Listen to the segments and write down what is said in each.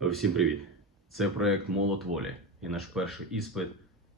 Всім привіт! Це проект Молот волі і наш перший іспит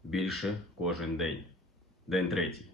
більше кожен день. День третій.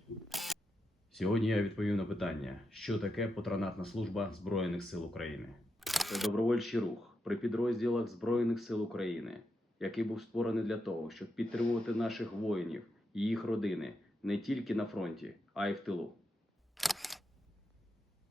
Сьогодні я відповім на питання, що таке патронатна служба Збройних сил України. Це добровольчий рух при підрозділах Збройних сил України, який був створений для того, щоб підтримувати наших воїнів і їх родини не тільки на фронті, а й в тилу.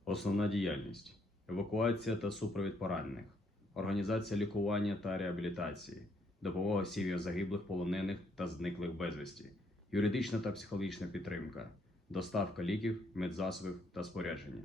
Основна діяльність: евакуація та супровід поранених, організація лікування та реабілітації, допомога сім'ям загиблих полонених та зниклих безвісті, юридична та психологічна підтримка, доставка ліків, медзасобів та спорядження.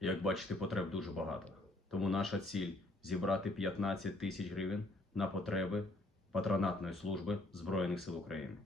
Як бачите, потреб дуже багато. Тому наша ціль зібрати 15 тисяч гривень на потреби патронатної служби Збройних сил України.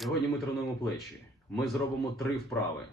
Сьогодні ми тренуємо плечі. Ми зробимо три вправи: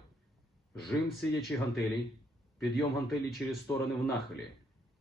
жим сидячи гантелі, підйом гантелі через сторони в нахилі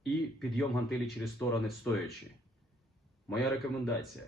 і підйом гантелі через сторони стоячи. Моя рекомендація: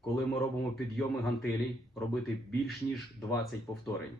коли ми робимо підйоми гантелі, робити більш ніж 20 повторень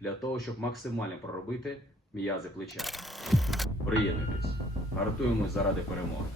для того, щоб максимально проробити м'язи плеча. Приєднуйтесь, гартуємось заради перемоги.